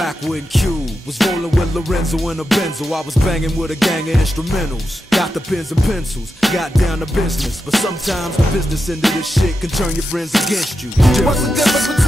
Back when Q was rolling with Lorenzo and a Benzo, I was banging with a gang of instrumentals. Got the pens and pencils, got down to business. But sometimes the business end of this shit can turn your friends against you. What's the difference